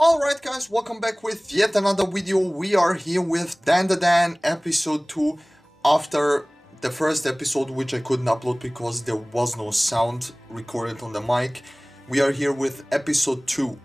Alright guys, welcome back with yet another video. We are here with Dandadan episode 2 after the first episode which I couldn't upload because there was no sound recorded on the mic. We are here with episode 2.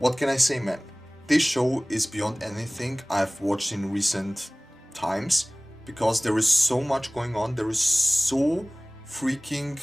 What can I say man? This show is beyond anything I've watched in recent times because there is so much going on. There is so freaking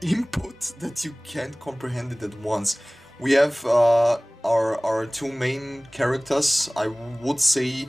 input that you can't comprehend it at once. We have uh, our our two main characters. I would say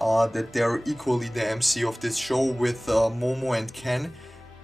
uh, that they're equally the MC of this show with uh, Momo and Ken,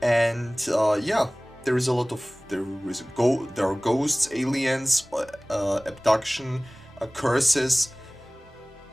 and uh, yeah, there is a lot of there is go there are ghosts, aliens, uh, abduction, uh, curses.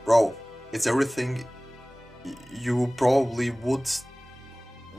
Bro, it's everything you probably would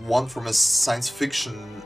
want from a science fiction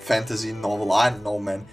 fantasy novel. I don't know, man.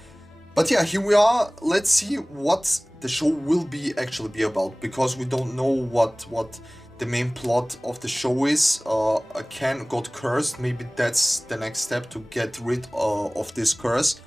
But yeah, here we are. Let's see what the show will be actually be about because we don't know what what the main plot of the show is. Uh, Ken got cursed. Maybe that's the next step to get rid uh, of this curse.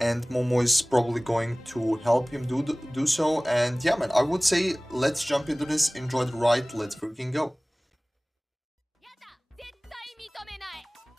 And Momo is probably going to help him do do so. And yeah, man, I would say let's jump into this. Enjoy the ride. Let's freaking go.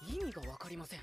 意味がわかりません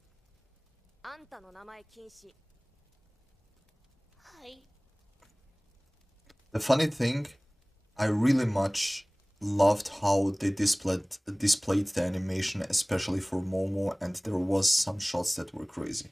あんたの名前禁止はい The funny thing, I really much loved how they displayed displayed the animation, especially for Momo, and there was some shots that were crazy.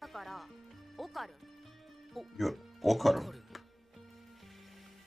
だからオカルン You're Okaru.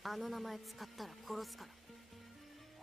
あの名前使ったら殺すから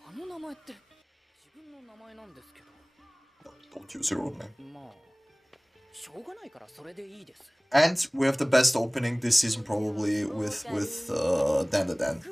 あの名前って自分の名前なんですけ Don't use your own name. ど and we have the best opening this season probably with with uh, Dan Da Dan.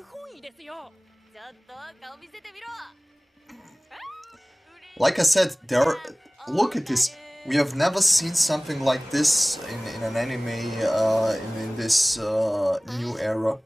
Like I said, there. Are, look at this. We have never seen something like this in, in an anime uh, in, in, this uh, new era.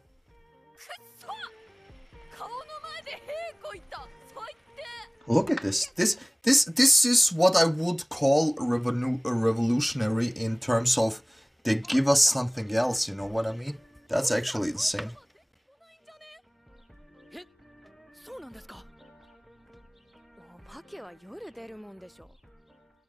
Look at this. This this, this is what I would call revolu revolutionary in terms of they give us something else, you know what I mean? That's actually insane.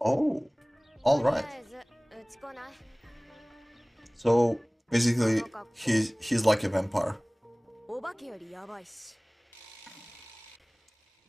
Oh, alright. So, basically, he's, he's like a vampire.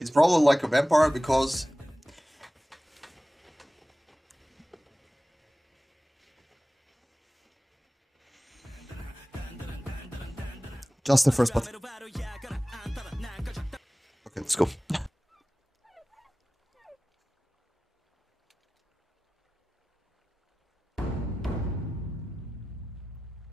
He's probably like a vampire because just the first part. Okay, let's go.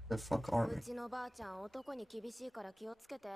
The fuck are う we? ちのばあちゃん男に厳しいから気をつけて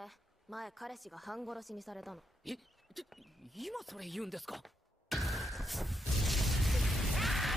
前彼氏が半殺しにされたのえち今それ言うんですか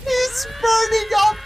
It's burning up!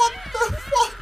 What the fuck?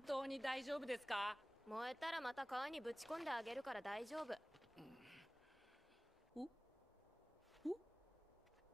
本当に大丈夫ですか燃えたらまた川にぶち込んであげるから大丈夫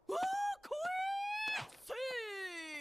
わあ怖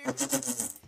えせー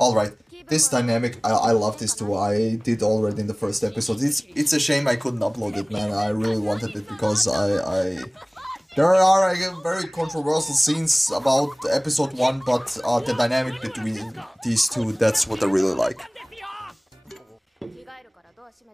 Alright, this dynamic, I, I love this too. I did already in the first episode. It's it's a shame I couldn't upload it, man. I really wanted it because I I there are uh, very controversial scenes about episode one, but uh, the dynamic between these two, that's what I really like.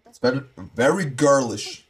It's very very girlish.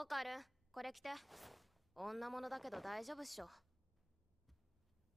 オーカルこれ着て。女物だけど大丈夫っしょ。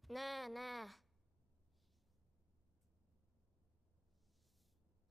ねえねえ。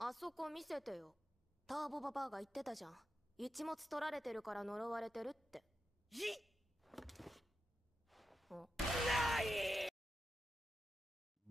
あそこ見せてよ。ターボババアが言ってたじゃん。一物取られてるから呪われてるって。い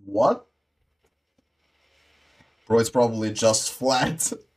What? Bro, it's probably just flat.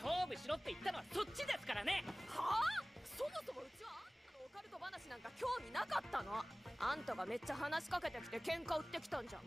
うちが悪いみたいに言わないでよ勝負しろって言ったのはそっちですからねはあそもそもうちはあんたのオカルト話なんか興味なかったのあんたがめっちゃ話しかけてきて喧嘩売ってきたんじゃん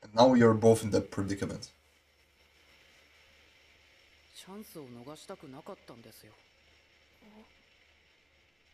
And now you're both in that predicament. チャンスを逃したくなかったんですよ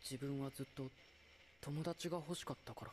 自分はずっと友達が欲しかったから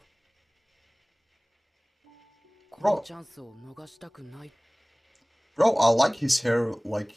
このチャンスを逃したくない Bro, I like his hair like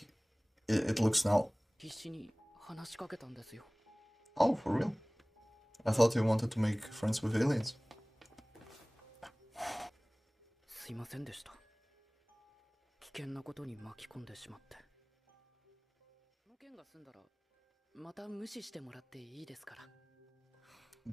it, it looks now. 必死に話しかけたんですよ Oh, for real? I thought you wanted to make friends with aliens. すいませんでした危険なことに巻き込んでしまってこの件が済んだらまた無視してもらっていいですから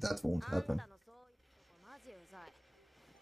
That won't あん happen. たのそういうとこマジうざい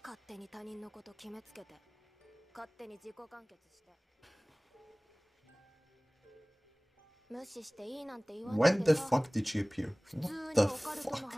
勝手に他人のこと決めつけて勝手に自己完結して When the fuck did she appear? What the fuck?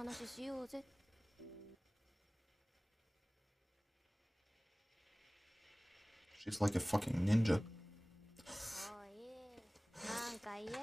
She's like a fucking ninja.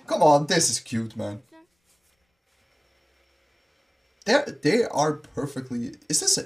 Come on, this is cute, man. They're, they are perfectly... Is this a...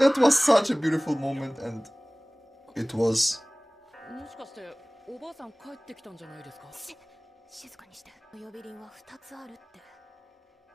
That was such a beautiful moment, and it was. もしかしておばあさん帰ってきたんじゃないですか？し静かにして。呼び鈴は2つあるって。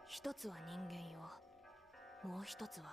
一つは人間用もう一つは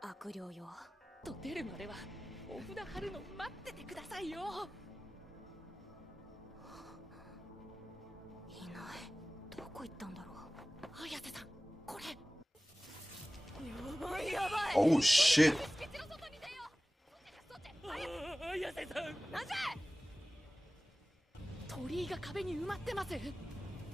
悪霊用と出るまではお札貼るの待っててくださいよ。いない。どこ行ったんだろう Oh shit.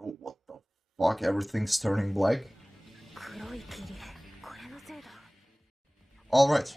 Oh, what the fuck? Everything's turning black? Alright.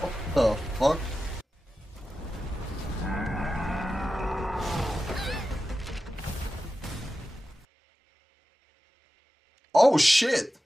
What the fuck? Oh shit!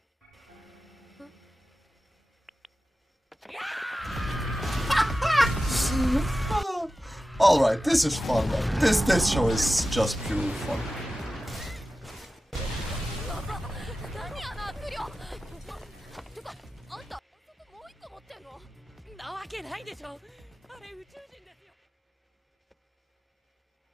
Alright, this is fun. Right? This, this show is just pure fun.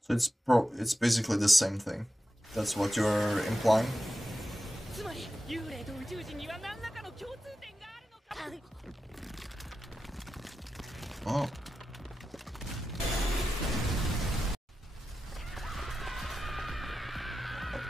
So it's pro it's basically the same thing. That's what you're implying. Oh.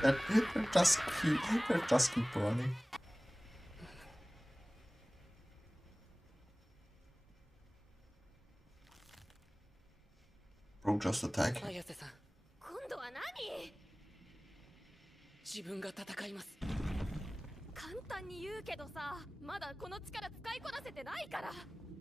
They're, they're just keep. They're just keep running. Bro, just attack. 綾瀬さん今度は何自分が戦います 簡単に言うけどさまだこの力使いこなせてないから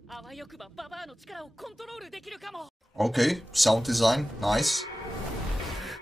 あわよくばババアの力をコントロールできるかも Okay, sound design, nice.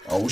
Oh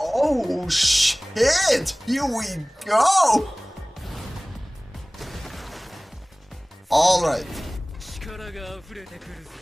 Oh shit! Here we go! All right.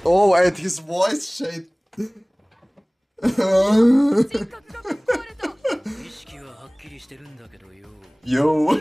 Oh, and his voice shade. Yo.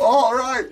All right.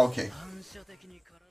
ろ Okay. 反射的に体が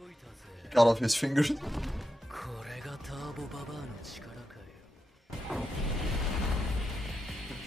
動いたぜ Got off his fingers. これがターボババアの力かよ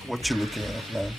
What you looking at, man?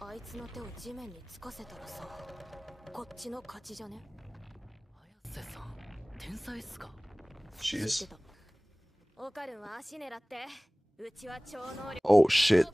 あいつの手を地面につかせたらさこっちの勝ちじゃね？綾瀬さん天才っすか？知.ってたオカルンは足狙ってうちは超能力 Oh を shit.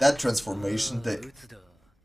That transformation, あ they. ー鬱だ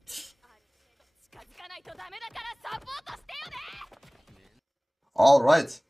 近づかないとダメだからサポートしてよね All right.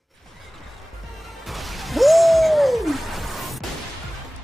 Woo!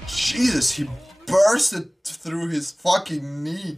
Jesus, he bursted through his fucking knee.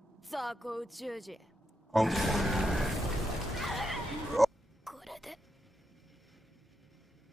相撲宇宙人てめえ手ついただろうがツリー族クソ野郎てめえはうちを怒らせたぜ雑魚宇宙人 Oh. これで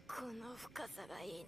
この深さがいいん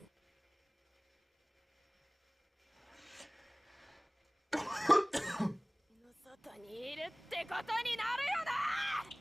の外にいるってことになるよな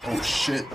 Oh shit.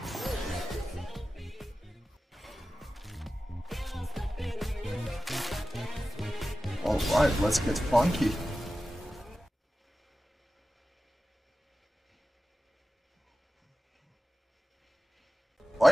Alright, let's get funky.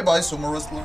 Bye bye, sumo wrestler.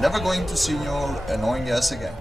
Never going to see your annoying ass again.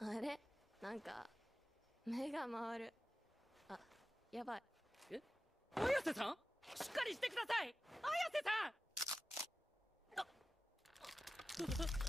あれなんか目が回るあやばい綾瀬さんしっかりしてください綾瀬さん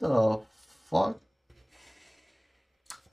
the fuck?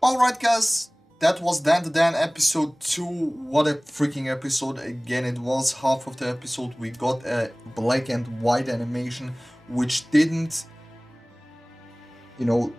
Alright guys, that was Dan Da Dan episode 2. What a freaking episode. Again, it was half of the episode. We got a black and white animation which didn't, you know,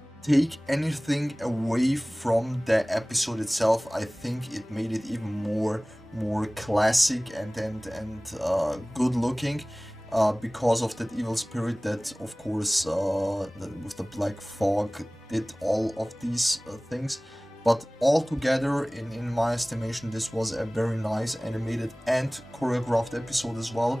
take anything away from the episode itself. I think it made it even more more classic and and and uh, good looking uh, because of that evil spirit that of course uh, with the black fog did all of these uh, things. But altogether in, in my estimation this was a very nice animated and choreographed episode as well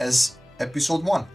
as episode 1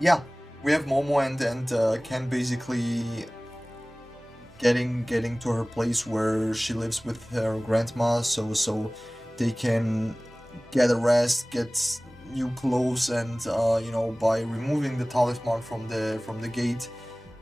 yeah we have momo and and uh, ken basically getting getting to her place where she lives with her grandma so so they can get a rest get new clothes and uh, you know by removing the talisman from the from the gate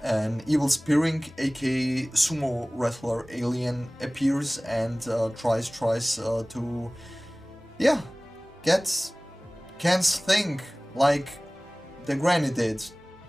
an evil spearing aka sumo wrestler alien appears and uh, tries tries uh, to yeah get Ken's thing like the granny did.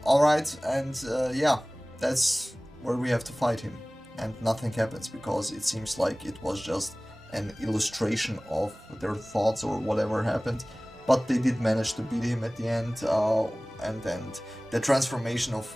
All right and uh, yeah that's where we have to fight him. And nothing happens because it seems like it was just an illustration of their thoughts or whatever happened but they did manage to beat him at the end uh, and and the transformation of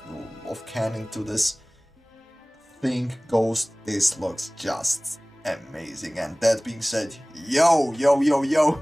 of Ken into this thing ghost this looks just amazing and that being said yo yo yo yo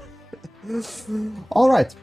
all right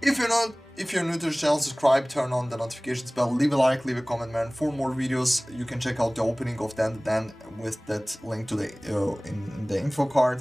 if you're not If you're new to the channel, subscribe, turn on the notifications bell, leave a like, leave a comment, man. For more videos, you can check out the opening of Dan Dan with that link to the uh, in the info card.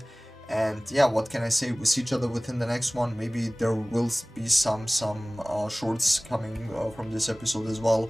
And yeah, what can I say? We see each other within the next one. Maybe there will be some some uh, shorts coming uh, from this episode as well.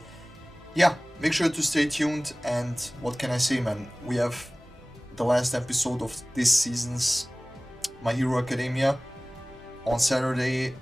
Yeah, make sure to stay tuned. And what can I say, man? We have the last episode of this season's My Hero Academia on Saturday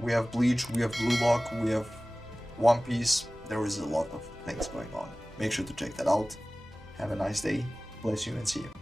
we have Bleach, we have Blue Lock, we have One Piece. There is a lot of things going on. Make sure to check that out. Have a nice day. Bless you and see you.